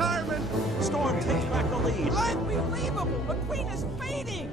retirement. Storm takes back the lead. Unbelievable! The queen is fading.